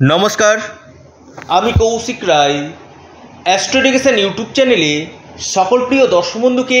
নমস্কার। আমি কৌশিক রায় অ্যাস্ট্রোডিকেশন ইউটিউব চ্যানেলে সকল প্রিয় দর্শক বন্ধুকে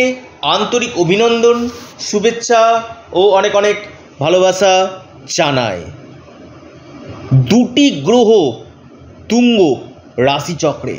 আন্তরিক অভিনন্দন, শুভেচ্ছা ও অনেক অনেক ভালোবাসা জানায় দুটি গ্রহ তুঙ্গ রাশিচক্রে।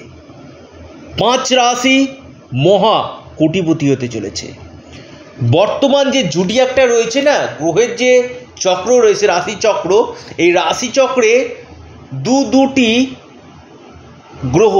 পাঁচ রাশি মহা কোটিপতি হতে চলেছে। বর্তমান যে জুডিয়াকটা রয়েছে না, গ্রহের যে চক্র রয়েছে, রাশিচক্র, এই রাশিচক্রে দু দুটি গ্রহ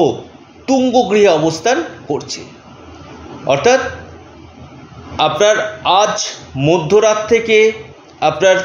তুঙ্গ গৃহে অবস্থান করছে। অর্থাৎ আপনার আজ মধ্যরাত থেকে আপনার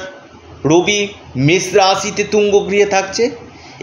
রবি মেষ রাশিতে তুঙ্গ গৃহে থাকছে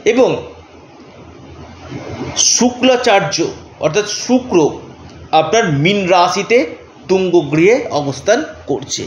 এবং শুক্লাচার্য অর্থাৎ শুক্র আপনার মীন রাশিতে তুঙ্গ গৃহে অবস্থান করছে।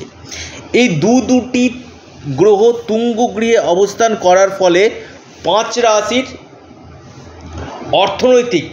এই দু দুটি গ্রহ তুঙ্গ গৃহে অবস্থান করার ফলে পাঁচ রাশির অর্থনৈতিক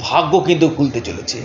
ভাগ্য কিন্তু খুলতে চলেছে।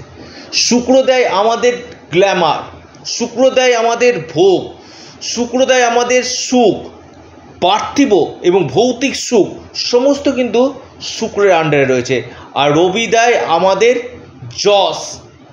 শুক্র দেয় আমাদের গ্ল্যামার শুক্র দেয় আমাদের ভোগ, শুক্র দেয় আমাদের সুখ, পার্থিব এবং ভৌতিক সুখ, সমস্ত কিন্তু শুক্রের আন্ডারে রয়েছে। আর রবি দেয় আমাদের যশ,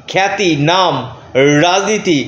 খ্যাতি, নাম, রাজনীতি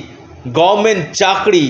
গভর্নমেন্ট চাকরি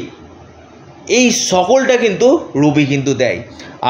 এই সকলটা কিন্তু রবি কিন্তু দেয়।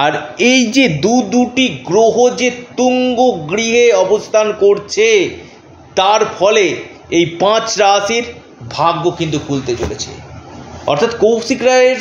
আর এই যে দু দুটি গ্রহ যে তুঙ্গ গৃহে অবস্থান করছে, তার ফলে এই পাঁচ রাশির ভাগ্য কিন্তু খুলতে চলেছে। অর্থাৎ কৌশিক রায়ের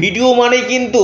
ভিডিও মানে কিন্তু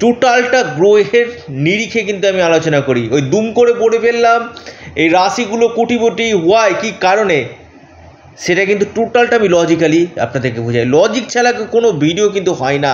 টোটালটা গ্রহের নিরিখে কিন্তু আমি আলোচনা করি। ওই দুম করে পড়ে ফেললাম, এই রাশিগুলো কোটিপটি হোয়াই কী কারণে? সেটা কিন্তু টোটালটা আমি লজিক্যালি আপনাদেরকে বোঝাই। লজিক ছাড়া কোনো ভিডিও কিন্তু হয় না।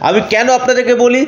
আমি কেন আপনাদেরকে বলি?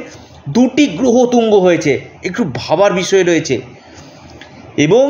দুটি গ্রহ তুঙ্গ হয়েছে, একটু ভাবার বিষয় রয়েছে। এবং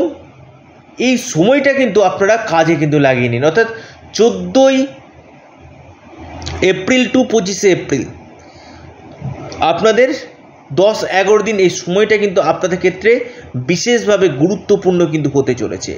এই সময়টা কিন্তু আপনারা কাজে কিন্তু লাগিয়ে নিন। অর্থাৎ চোদ্দোই এপ্রিল টু পঁচিশে এপ্রিল। আপনাদের দশ এগারো দিন এই সময়টা কিন্তু আপনাদের ক্ষেত্রে বিশেষভাবে গুরুত্বপূর্ণ কিন্তু হতে চলেছে।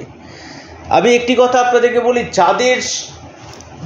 আমি একটি কথা আপনাদেরকে বলি, যাদের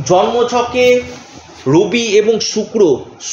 জন্মছকে রবি এবং শুক্র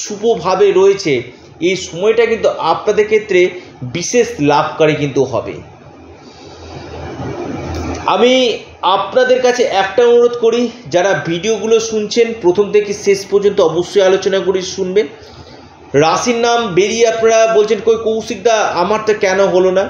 শুভভাবে রয়েছে, এই সময়টা কিন্তু আপনাদের ক্ষেত্রে বিশেষ লাভকারী কিন্তু হবে। আমি আপনাদের কাছে একটা অনুরোধ করি, যারা ভিডিওগুলো শুনছেন, প্রথম থেকে শেষ পর্যন্ত অবশ্যই আলোচনা করি শুনবেন। রাশির নাম বেরিয়ে আপনারা বলছেন, কই কৌশিকদা আমার তো কেন হলো না?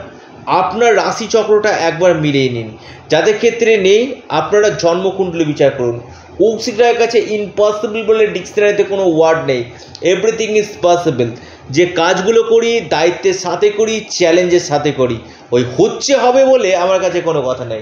আপনার রাশি চক্রটা একবার মিলিয়ে নিন। যাদের ক্ষেত্রে নেই, আপনারা জন্মকুণ্ডলী বিচার করুন। কৌশিক কাছে ইম্পসিবল বলে ডিকশনারিতে কোনো ওয়ার্ড নেই। এভরিথিং ইজ পসিবল যে কাজগুলো করি, দায়িত্বের সাথে করি চ্যালেঞ্জের সাথে করি। ওই হচ্ছে, হবে বলে আমার কাছে কোনো কথা নেই।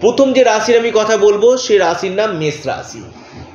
প্রথম যে রাশির আমি কথা বলব সে রাশির নাম মেষ রাশি।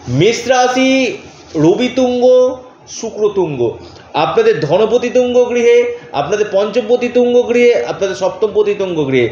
মেষ রাশি রবিতুঙ্গ শুক্রতুঙ্গ আপনাদের ধনপতি তুঙ্গ গৃহে আপনাদের পঞ্চমপতি তুঙ্গ গৃহে আপনাদের সপ্তমপতি তুঙ্গ গৃহে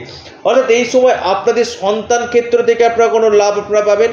অর্থাৎ এই সময় আপনাদের সন্তান ক্ষেত্র থেকে আপনারা কোনো লাভ আপনারা পাবেন।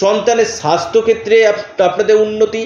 সন্তানের স্বাস্থ্য ক্ষেত্রে আপনাদের উন্নতি,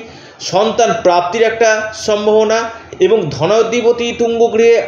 সন্তান প্রাপ্তির একটা সম্ভাবনা এবং ধনাধিপতি তুঙ্গ গৃহে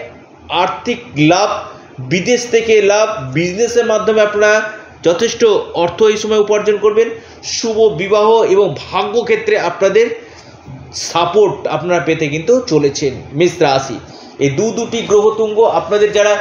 আর্থিক লাভ, বিদেশ থেকে লাভ, বিজনেসের মাধ্যমে আপনারা যথেষ্ট অর্থ এই সময় উপার্জন করবেন। শুভ বিবাহ এবং ভাগ্য ক্ষেত্রে আপনাদের সাপোর্ট আপনারা পেতে কিন্তু চলেছেন, মেষ রাশি। এই দু দুটি গ্রহতুঙ্গ আপনাদের যারা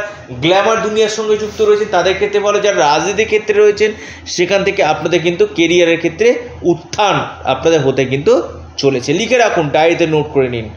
গ্ল্যামার দুনিয়ার সঙ্গে যুক্ত রয়েছে তাদের ক্ষেত্রে বলো, যারা রাজনীতির ক্ষেত্রে রয়েছেন, সেখান থেকে আপনাদের কিন্তু কেরিয়ারের ক্ষেত্রে উত্থান আপনাদের হতে কিন্তু চলেছে। লিখে রাখুন ডায়েরিতে নোট করে নিন।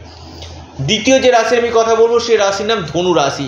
দ্বিতীয় যে রাশির আমি কথা বলব সেই রাশির নাম ধনু রাশি।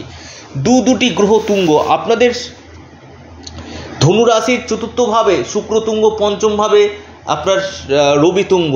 দু দুটি গ্রহতুঙ্গ আপনাদের ধনু রাশির চতুর্থভাবে শুক্রতুঙ্গ পঞ্চমভাবে আপনার রবি তুঙ্গ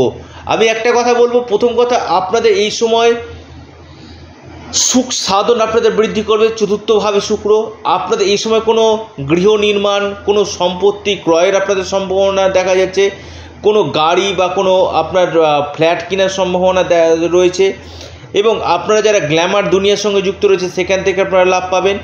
আমি একটা কথা বলব, প্রথম কথা, আপনাদের এই সময় সুখ সাধন আপনাদের বৃদ্ধি করবে, চতুর্থভাবে শুক্র। আপনাদের এই সময় কোনো গৃহ নির্মাণ, কোনো সম্পত্তি ক্রয়ের আপনাদের সম্ভাবনা দেখা যাচ্ছে। কোনো গাড়ি বা কোনো আপনার ফ্ল্যাট কেনার সম্ভাবনা রয়েছে। এবং আপনারা যারা গ্ল্যামার দুনিয়ার সঙ্গে যুক্ত রয়েছে, সেখান থেকে আপনারা লাভ পাবেন।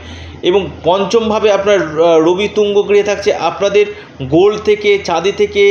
এবং পঞ্চমভাবে আপনার রবি তুঙ্গ গৃহে থাকছে আপনাদের গোল্ড থেকে, চাঁদি থেকে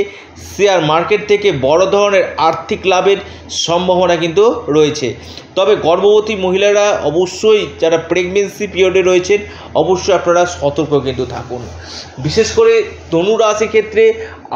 শেয়ার মার্কেট থেকে, বড় ধরনের আর্থিক লাভের সম্ভাবনা কিন্তু রয়েছে। তবে গর্ভবতী মহিলারা অবশ্যই যারা প্রেগনেন্সি পিরিয়ডে রয়েছেন, অবশ্যই আপনারা সতর্ক কিন্তু থাকুন। বিশেষ করে ধনু রাশি ক্ষেত্রে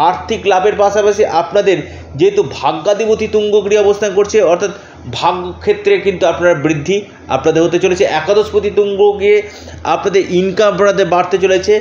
আর্থিক লাভের পাশাপাশি আপনাদের যেহেতু ভাগ্যাধিপতি তুঙ্গগৃহে অবস্থান করছে, অর্থাৎ ভাগ্য ক্ষেত্রে কিন্তু আপনার বৃদ্ধি আপনাদের হতে চলেছে। একাদশপতি তুঙ্গ গিয়ে আপনাদের ইনকাম আপনাদের বাড়তে চলেছে।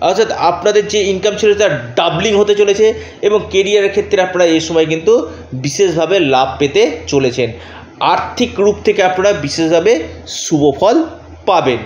অর্থাৎ আপনাদের যে ইনকাম ছিল তার ডাবলিং হতে চলেছে এবং কেরিয়ারের ক্ষেত্রে আপনারা এই সময় কিন্তু বিশেষভাবে লাভ পেতে চলেছেন। আর্থিক রূপ থেকে আপনারা বিশেষভাবে শুভ ফল পাবেন।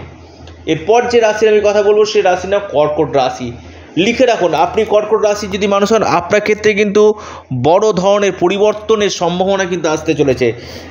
এরপর যে রাশির আমি কথা বলব, সেই রাশির নাম কর্কট রাশি। লিখে রাখুন। আপনি কর্কট রাশি যদি মানুষ হন, আপনার ক্ষেত্রে কিন্তু বড় ধরনের পরিবর্তনের সম্ভাবনা কিন্তু আসতে চলেছে।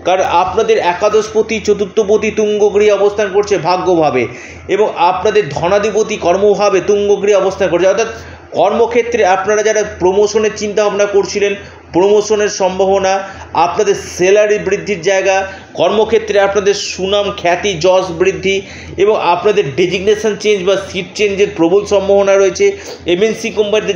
কারণ আপনাদের একাদশপতি, চতুর্থপতি তুঙ্গগৃহে অবস্থান করছে ভাগ্যভাবে এবং আপনাদের ধনাধিপতি কর্মভাবে তুঙ্গগৃহে অবস্থান করছে। অর্থাৎ কর্মক্ষেত্রে আপনারা যারা প্রমোশনের চিন্তা ভাবনা করছিলেন প্রমোশনের সম্ভাবনা, আপনাদের স্যালারি বৃদ্ধির জায়গা কর্মক্ষেত্রে আপনাদের সুনাম, খ্যাতি, যশ বৃদ্ধি এবং আপনাদের ডেজিগনেশন চেঞ্জ বা সিট চেঞ্জের প্রবল সম্ভাবনা রয়েছে। এমএনসি কোম্পানিতে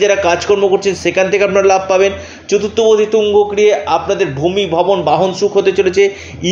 যারা কাজকর্ম করছেন, সেখান থেকে আপনারা লাভ পাবেন। চতুর্থপতি তুঙ্গক্রিয়ে আপনাদের ভূমি, ভবন, বাহন সুখ হতে চলেছে।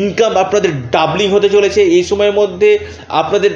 ইনকাম আপনাদের ডাবলিং হতে চলেছে। এই সময়ের মধ্যে আপনাদের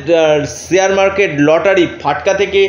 শেয়ার মার্কেট লটারি ফাটকা থেকে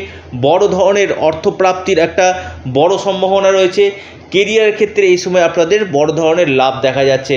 বড় ধরনের অর্থপ্রাপ্তির একটা বড় সম্ভাবনা রয়েছে। কেরিয়ারের ক্ষেত্রে এই সময় আপনাদের বড় ধরনের লাভ দেখা যাচ্ছে।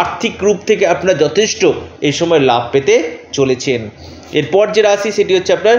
আর্থিক রূপ থেকে আপনারা যথেষ্ট এই সময় লাভ পেতে চলেছেন। এরপর যে রাশি, সেটি হচ্ছে আপনার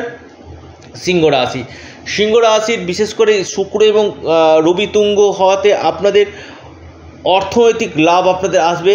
সিংহ রাশি। সিংহ রাশির বিশেষ করে শুক্র এবং রবি তুঙ্গ হওয়াতে আপনাদের অর্থনৈতিক লাভ আপনাদের আসবে।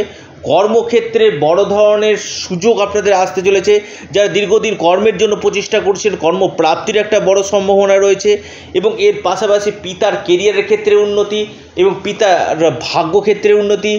কর্মক্ষেত্রে বড় ধরনের সুযোগ আপনাদের আসতে চলেছে। যারা দীর্ঘদিন কর্মের জন্য প্রচেষ্টা করছেন, কর্মপ্রাপ্তির একটা বড় সম্ভাবনা রয়েছে এবং এর পাশাপাশি পিতার কেরিয়ারের ক্ষেত্রে উন্নতি এবং পিতার ভাগ্যক্ষেত্রে উন্নতি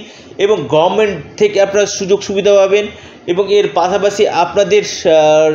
এবং গভর্নমেন্ট থেকে আপনারা সুযোগ সুবিধা পাবেন এবং এর পাশাপাশি আপনাদের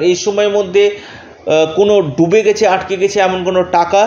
এই সময়ের মধ্যে কোনো ডুবে গেছে, আটকে গেছে এমন কোনো টাকা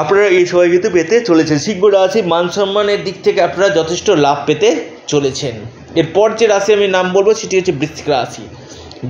আপনারা এই সময় কিন্তু পেতে চলেছেন। সিংহ রাশি মান সম্মানের দিক থেকে আপনারা যথেষ্ট লাভ পেতে চলেছেন। এরপর যে রাশি আমি নাম বলব, সেটি হচ্ছে বৃশ্চিক রাশি।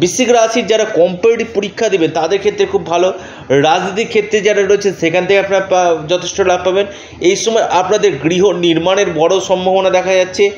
বৃশ্চিক রাশির যারা কম্পিটিটিভ পরীক্ষা দেবেন, তাদের ক্ষেত্রে খুব ভালো। রাজনীতির ক্ষেত্রে যারা রয়েছে, সেখান থেকে আপনারা যথেষ্ট লাভ পাবেন। এই সময় আপনাদের গৃহ নির্মাণের বড় সম্ভাবনা দেখা যাচ্ছে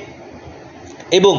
এবং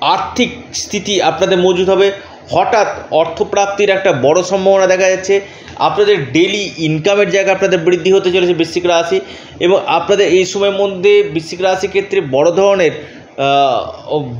আর্থিক স্থিতি আপনাদের মজুদ হবে। হঠাৎ অর্থপ্রাপ্তির একটা বড় সম্ভাবনা দেখা যাচ্ছে। আপনাদের ডেলি ইনকামের জায়গা আপনাদের বৃদ্ধি হতে চলেছে বৃশ্চিক রাশি এবং আপনাদের এই সময়ের মধ্যে বৃশ্চিক রাশির ক্ষেত্রে বড় ধরনের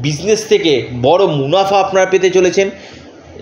বিজনেস থেকে বড় মুনাফা আপনারা পেতে চলেছেন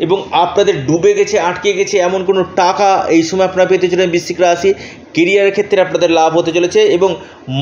এবং আপনাদের ডুবে গেছে, আটকে গেছে এমন কোনো টাকা এই সময় আপনারা পেতে চলেছেন বৃশ্চিক রাশি। কেরিয়ারের ক্ষেত্রে আপনাদের লাভ হতে চলেছে এবং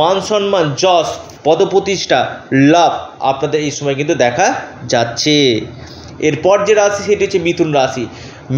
মান সম্মান, যশ, পদপ্রতিষ্ঠা, লাভ আপনাদের এই সময় কিন্তু দেখা যাচ্ছে। এরপর যে রাশি সেটি হচ্ছে মিথুন রাশি।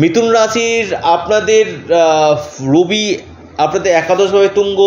মিথুন রাশির আপনাদের রবি আপনাদের একাদশভাবে তুঙ্গ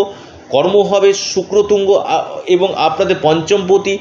কর্ম হবে শুক্রতুঙ্গ এবং আপনাদের পঞ্চমপতি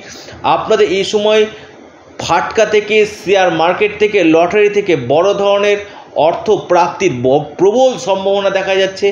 আপনাদের এই সময় ফাটকা থেকে, শেয়ার মার্কেট থেকে, লটারি থেকে বড় ধরনের অর্থ প্রাপ্তির প্রবল সম্ভাবনা দেখা যাচ্ছে।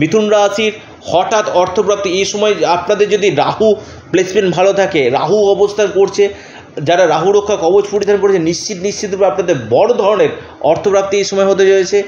মিথুন রাশির হঠাৎ অর্থপ্রাপ্তি এই সময় আপনাদের যদি রাহু প্লেসমেন্ট ভালো থাকে, রাহু অবস্থান করছে যারা রাহু রক্ষা কবচ পরিধান করেছে, নিশ্চিত নিশ্চিতভাবে আপনাদের বড় ধরনের অর্থপ্রাপ্তি এই সময় হতে চলেছে।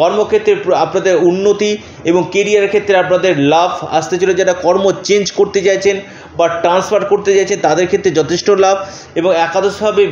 কর্মক্ষেত্রে আপনাদের উন্নতি এবং কেরিয়ারের ক্ষেত্রে আপনাদের লাভ আসতে চলে যারা কর্ম চেঞ্জ করতে চাইছেন বা ট্রান্সফার করতে চাইছেন, তাদের ক্ষেত্রে যথেষ্ট লাভ এবং একাদশভাবে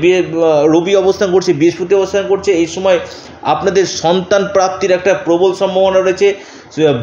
রবি অবস্থান করছে, বৃহস্পতি অবস্থান করছে। এই সময় আপনাদের সন্তান প্রাপ্তির একটা প্রবল সম্ভাবনা রয়েছে।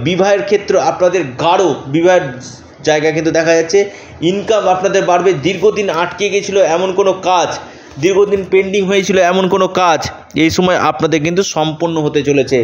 বিবাহের ক্ষেত্রে আপনাদের গাঢ় বিবাহের জায়গা কিন্তু দেখা যাচ্ছে। ইনকাম আপনাদের বাড়বে, দীর্ঘদিন আটকে গেছিল এমন কোনো কাজ, দীর্ঘদিন পেন্ডিং হয়েছিল এমন কোনো কাজ, এই সময় আপনাদের কিন্তু সম্পন্ন হতে চলেছে।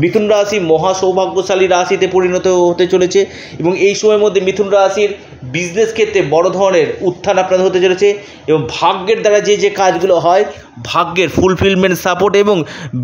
মিথুন রাশি মহা সৌভাগ্যশালী রাশিতে পরিণত হতে চলেছে এবং এই সময়ের মধ্যে মিথুন রাশির বিজনেস ক্ষেত্রে বড় ধরনের উত্থান আপনাদের হতে চলেছে এবং ভাগ্যের দ্বারা যে যে কাজগুলো হয়, ভাগ্যের ফুলফিলমেন্ট সাপোর্ট এবং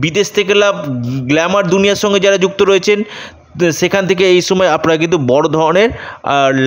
বিদেশ থেকে লাভ গ্ল্যামার দুনিয়ার সঙ্গে যারা যুক্ত রয়েছেন সেখান থেকে এই সময় আপনারা কিন্তু বড় ধরনের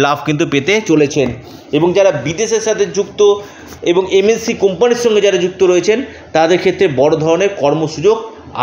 লাভ কিন্তু পেতে চলেছেন। এবং যারা বিদেশের সাথে যুক্ত এবং এমএনসি কোম্পানির সঙ্গে যারা যুক্ত রয়েছেন, তাদের ক্ষেত্রে বড় ধরনের কর্মসুযোগ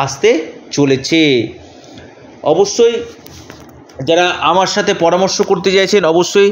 আসতে চলেছে। অবশ্যই যারা আমার সাথে পরামর্শ করতে চাইছেন, অবশ্যই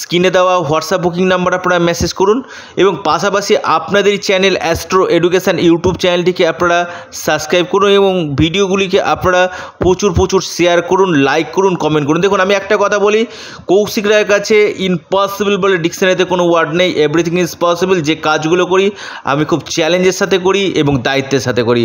স্ক্রিনে দেওয়া হোয়াটসঅ্যাপ বুকিং নাম্বার আপনারা মেসেজ করুন এবং পাশাপাশি আপনাদের চ্যানেল অ্যাস্ট্রো এডুকেশান ইউটিউব চ্যানেলটিকে আপনারা সাবস্ক্রাইব করুন এবং ভিডিওগুলিকে আপনারা প্রচুর প্রচুর শেয়ার করুন লাইক করুন কমেন্ট করুন। দেখুন, আমি একটা কথা বলি, কৌশিক রায়ের কাছে ইম্পসিবল বলে ডিকশনারিতে কোনো ওয়ার্ড নেই এভরিথিং ইজ পসিবল যে কাজগুলো করি, আমি খুব চ্যালেঞ্জের সাথে করি এবং দায়িত্বের সাথে করি।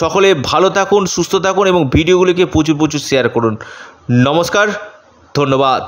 সকলে ভালো থাকুন, সুস্থ থাকুন এবং ভিডিওগুলিকে প্রচুর প্রচুর শেয়ার করুন। নমস্কার, ধন্যবাদ।